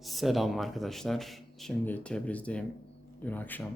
Selam arkadaşlar. Şimdi Tebriz'deyim. Dün akşam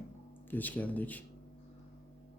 geç geldik.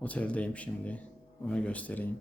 Oteldeyim şimdi. Onu göstereyim.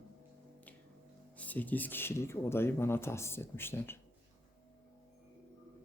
8 kişilik odayı bana tahsis etmişler.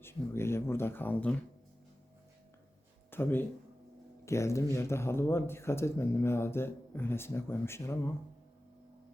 Şimdi bu gece burada kaldım. Tabi geldim yerde halı var. Dikkat etmedim herhalde öylesine koymuşlar ama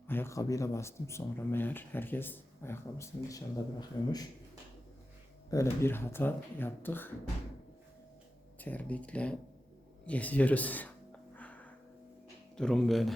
ayakkabıyla bastım sonra meğer herkes ayakkabısını dışarıda bırakıyormuş. Böyle bir hata yaptık. Terlikle geziyoruz. Durum böyle.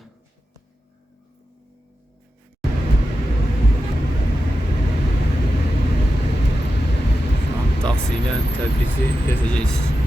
Şu an taksiyle Tebriz'i gezeceğiz.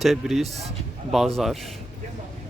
Tebriz Bazar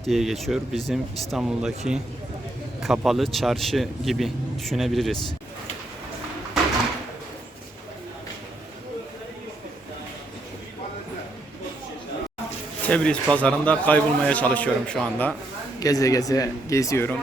diye geçiyor. Bizim İstanbul'daki kapalı çarşı gibi düşünebiliriz. Tebriz pazarında kaybolmaya çalışıyorum şu anda. Geze geze geziyorum.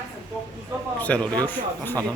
Güzel oluyor. Bakalım.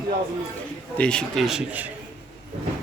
Değişik değişik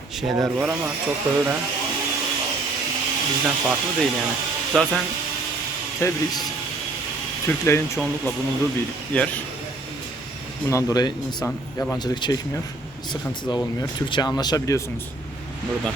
şeyler var ama çok da öyle bizden farklı değil yani. Zaten Tebriz Türklerin çoğunlukla bulunduğu bir yer. Bundan dolayı insan yabancılık çekmiyor. Sıkıntı da olmuyor. Türkçe anlaşabiliyorsunuz burada.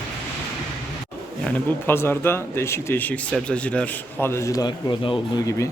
Yani bu pazarda değişik değişik sebzeciler, halıcılar burada olduğu gibi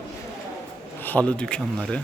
halı dükkanları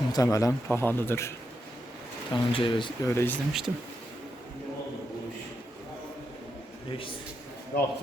muhtemelen pahalıdır. Daha önce öyle izlemiştim.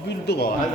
Bilder var.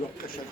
Yok yaşar.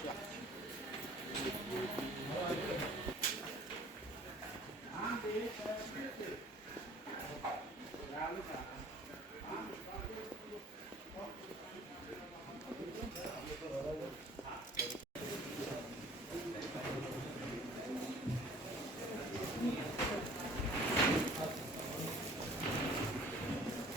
Orada şehirse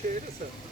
cheira, sabe?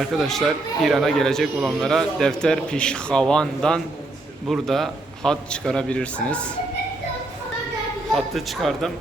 Arkadaşlar İran'a gelecek olanlara Defter Pişhavan'dan burada hat çıkarabilirsiniz. Hattı çıkardım.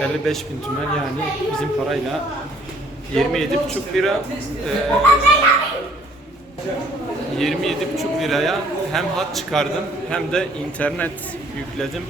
55 bin tümen yani bizim parayla 27,5 lira e, 27,5 liraya hem hat çıkardım hem de internet yükledim.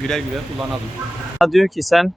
Güle güle kullanalım. Diyor ki sen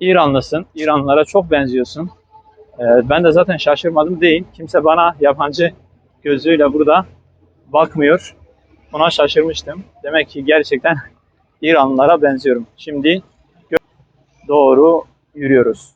İranlısın. İranlılara çok benziyorsun. Ee, ben de zaten şaşırmadım değil. Kimse bana yabancı gözüyle burada bakmıyor. Buna şaşırmıştım. Demek ki gerçekten İranlılara benziyorum. Şimdi doğru yürüyoruz.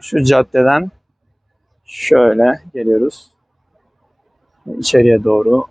Şu caddeden şöyle geliyoruz. İçeriye doğru.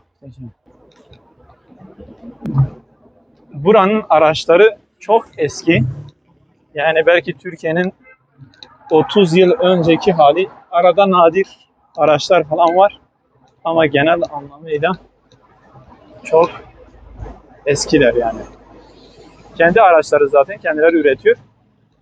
Buranın araçları çok eski. Yani belki Türkiye'nin 30 yıl önceki hali. Arada nadir araçlar falan var. ama genel anlamıyla çok eskiler yani. Kendi araçları zaten kendileri üretiyor.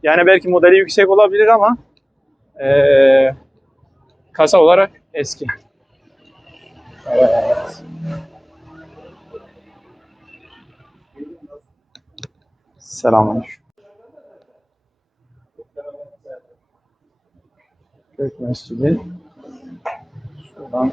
Yani belki modeli yüksek olabilir ama eee, kasa olarak eski. Evet. Selamünaleyküm. Gök Mescidi. Şuradan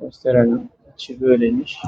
gösterelim. İçi böyleymiş.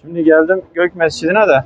Şimdi geldim Gök Mescidi'ne de.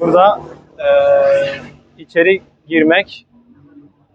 Burada eee, içeri girmek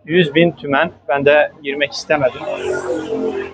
100 bin tümen. Ben de girmek istemedim.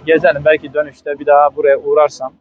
Gezelim. Belki dönüşte bir daha buraya uğrarsam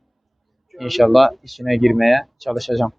inşallah içine girmeye çalışacağım.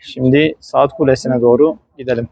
Şimdi Saat Kulesi'ne doğru gidelim.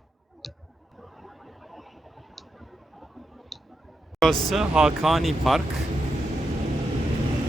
Burası Hakani Park.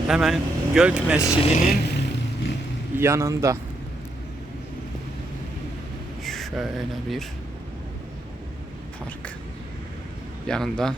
Hemen Gök Mescidi'nin yanında. Şöyle bir park. Yanında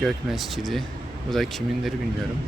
Gök Mescidi. Bu da kimindir bilmiyorum.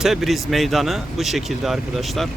Tebriz meydanı bu şekilde arkadaşlar.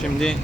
Şimdi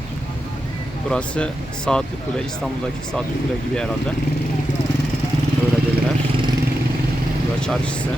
burası Saatli Kule, İstanbul'daki Saatli Kule gibi herhalde. Burada çarşısı.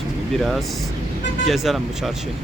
Şimdi biraz gezelim bu çarşıyı.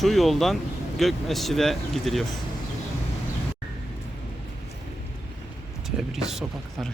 Şu yoldan Gök Mescid'e gidiliyor. Tebriz sokakları.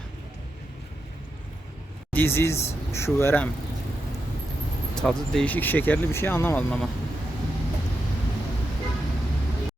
This is şuverem. Tadı değişik şekerli bir şey anlamadım ama.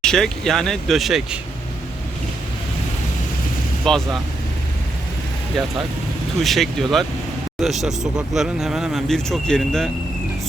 Döşek yani döşek. Baza. Yatak. Tuşek diyorlar. Arkadaşlar sokakların hemen hemen birçok yerinde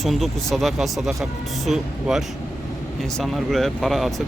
sunduku sadaka sadaka kutusu var. İnsanlar buraya para atıp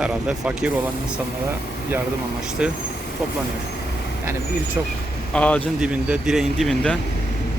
herhalde fakir olan insanlara yardım amaçlı toplanıyor. Yani birçok ağacın dibinde, direğin dibinde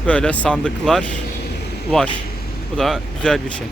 böyle sandıklar var. Bu da güzel bir şey.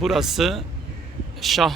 Burası Şah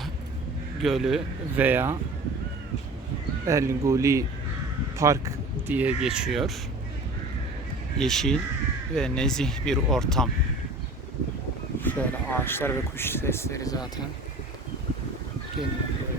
Gölü veya El Guli Park diye geçiyor. Yeşil ve nezih bir ortam. Şöyle ağaçlar ve kuş sesleri zaten geliyor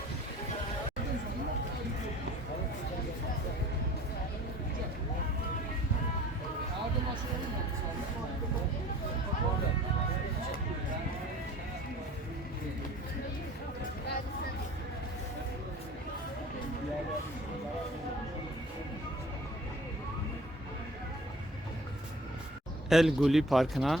El Guli Parkı'na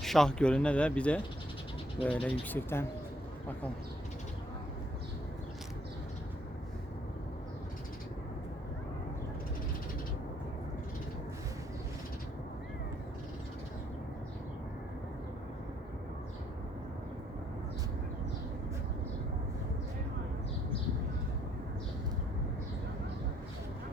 Şah Gölü'ne de bir de böyle yüksekten bakalım.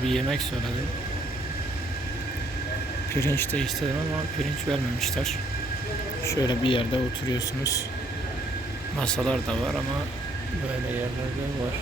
bir yemek söyledim. Pirinç de istedim ama pirinç vermemişler. Şöyle bir yerde oturuyorsunuz. Masalar da var ama böyle yerlerde var.